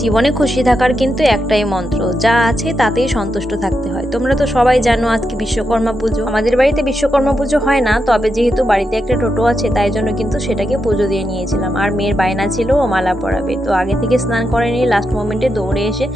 জীবনে খুশি থাকার কিন্তু একটাই মন্ত্র, যা আছে তাতেই সন্তুষ্ট থাকতে হয়। তোমরা তো সবাই জানো আজকে বিশ্বকর্মা পুজো। আমাদের বাড়িতে বিশ্বকর্মা পুজো হয় না, তবে যেহেতু বাড়িতে একটা টোটো আছে, তাই জন্য কিন্তু সেটাকে পুজো দিয়ে নিয়েছিলাম। আর মেয়ের বায়না ছিল ও মালা পরাবে। তো আগে থেকে স্নান করে নিয়ে লাস্ট মোমেন্টে দৌড়ে এসে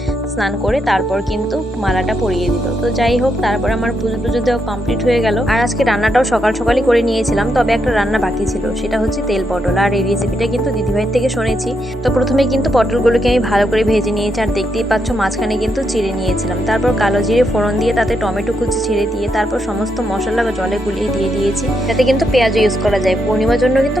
স্নান করে তারপর কিন্তু মালাটা পরিয়ে দিল। তো যাই হোক, তারপর আমার পুজো টুজো দেওয়া কমপ্লিট হয়ে গেল। আর আজকে রান্নাটাও সকাল সকালই করে নিয়েছিলাম, তবে একটা রান্না বাকি ছিল, সেটা হচ্ছে তেল পটল। আর এই রেসিপিটা কিন্তু দিদিভাইয়ের থেকে শুনেছি। তো প্রথমে কিন্তু পটলগুলোকে আমি ভালো করে ভেজে নিয়েছি আর দেখতেই পাচ্ছ মাঝখানে কিন্তু চিড়ে নিয়েছিলাম। তারপর কালো জিরে ফোড়ন দিয়ে তাতে টমেটো কুচি ছিঁড়ে দিয়ে তারপর সমস্ত মশলা জলে গুলিয়ে দিয়ে দিয়েছি। তাতে কিন্তু পেঁয়াজ ইউজ করা যায়। পূর্ণিমার জন্য কিন্তু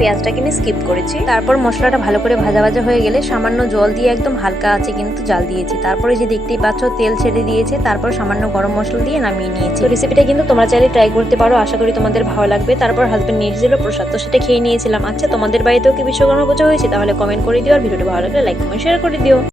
পেঁয়াজটাকে আমি স্কিপ করেছি। তারপর মশলাটা ভালো করে ভাজা ভাজা হয়ে গেলে সামান্য জল দিয়ে একদম হালকা আছে কিন্তু জাল দিয়েছি। তারপরে যে দেখতেই পাচ্ছ তেল ছেড়ে দিয়েছে, তারপর সামান্য গরম মশলা দিয়ে নামিয়ে নিয়েছি। রেসিপিটা কিন্তু তোমরা চাইলে ট্রাই করতে পারো। আশা করি তোমাদের ভালো লাগবে। তারপর হাজবেন্ড নিয়ে এসেছিল, প্রসাদ তো সেটা খেয়ে নিয়েছিলাম। আচ্ছা তোমাদের বাড়িতেও কি বিশ্বকর্মা পুজো হয়েছে? তাহলে কমেন্ট করে দিও। আর ভিডিওটা ভালো লাগলে লাইক কমেন্ট শেয়ার করে দিও।